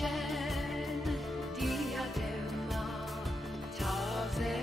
შენ დიადემა თავზე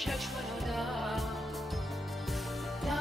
შეჩვენოდა და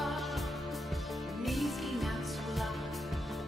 მისკინაცვლა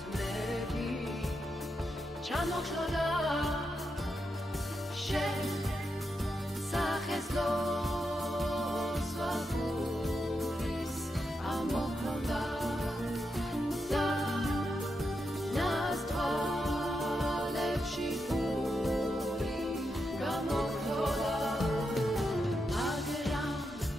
ძმები ჩამოხშოდა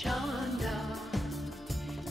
შანდა.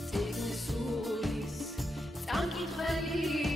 ციგნის სულის წამკითხველი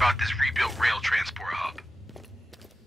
about this rebuilt rail transport hub.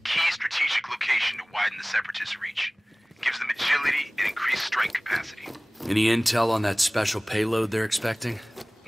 Key strategic location to widen the Separatists' reach. Gives them agility and increased strike capacity. Any intel on that special payload they're expecting?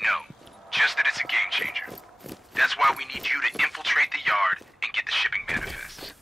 No, just that it's a game changer. That's why we need you to infiltrate the yard and get the shipping manifests.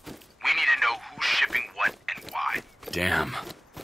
We need to know who's shipping what and why. Damn.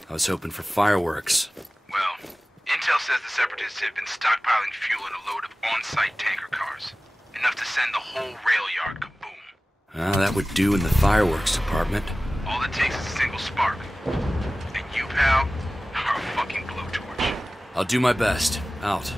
I was hoping for fireworks. Well, intel says the Separatists have been stockpiling fuel in a load of on-site tanker cars. Enough to send the whole rail yard kaboom. Well, that would do in the fireworks department. All it takes is a single spark. And you, pal, are a fucking blowtorch. I'll do my best. Out.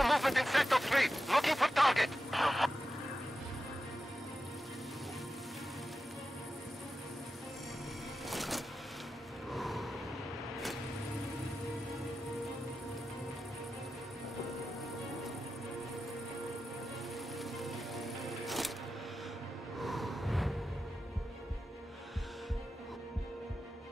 Luva 27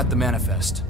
got the manifest.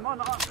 I'm unarmed.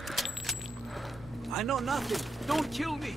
I know nothing. Don't kill me.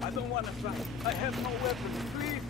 I don't want to fight. I have no weapons. Please.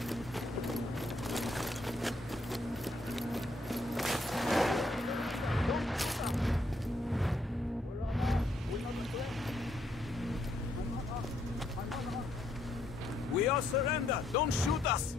We all surrender. Don't shoot us.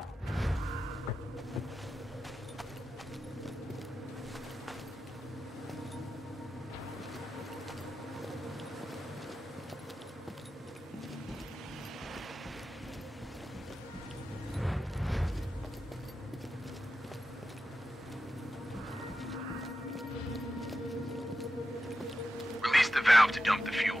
Valve to dump the fuel.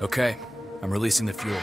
Okay, I'm releasing the fuel.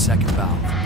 Second valve.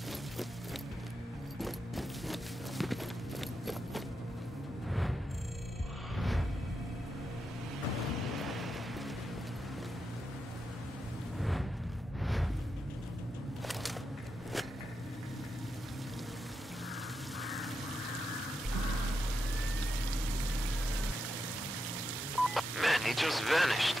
Just vanished.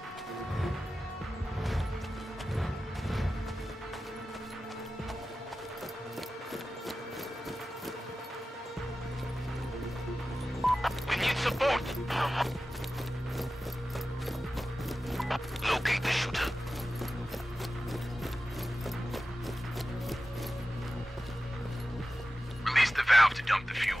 the valve to dump the fuel.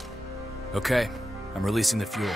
Okay, I'm releasing the fuel.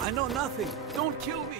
I know nothing. Don't kill me.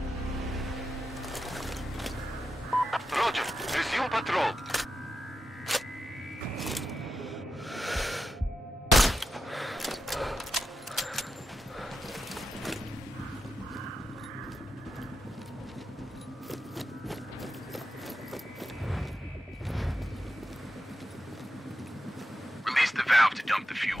the fuel.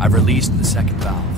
I've released the second valve.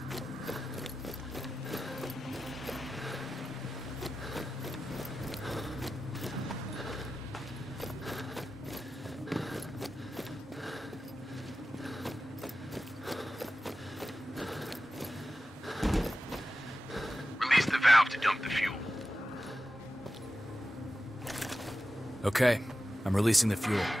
I'm releasing the fuel.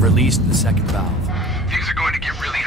I've released the second valve. Things are going to get really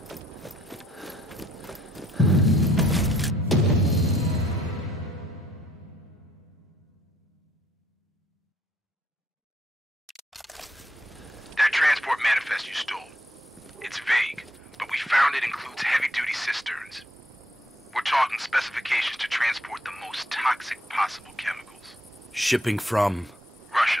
Shipping from? Russia.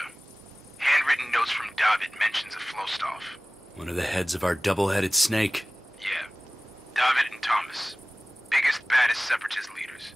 Handwritten notes from David mentions a Flostov. One of the heads of our double-headed snake. Yeah. David and Thomas. Biggest, baddest separatist leaders.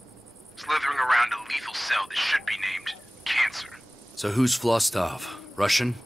Slithering around a lethal cell that should be named Cancer. So who's Flostov? Russian?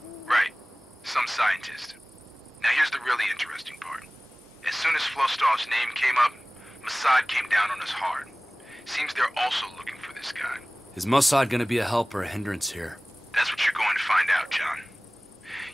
Mossad gonna be a help or a hindrance here? That's what you're going to find out, John.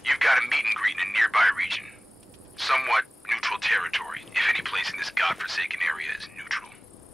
You've got a meet and greet in a nearby region. Somewhat neutral territory, if any place in this godforsaken area is neutral.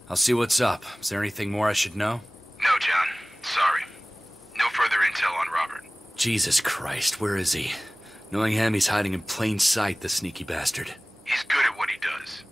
I'll see what's up. Is there anything more I should know? No, John. Sorry. No further intel on Robert. Jesus Christ, where is he? Knowing him, he's hiding in plain sight, the sneaky bastard. He's good at what he does.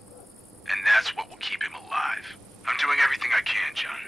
And that's what will keep him alive. I'm doing everything I can, John.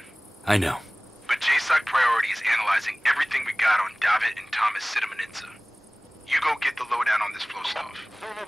I know. But JSOC priority is analyzing everything we got on David and Thomas Sidominitsa. You go get the lowdown on this Flostov.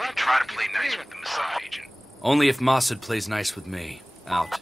And try to play nice with the Mossad agent. Only if Mossad plays nice with me. Out.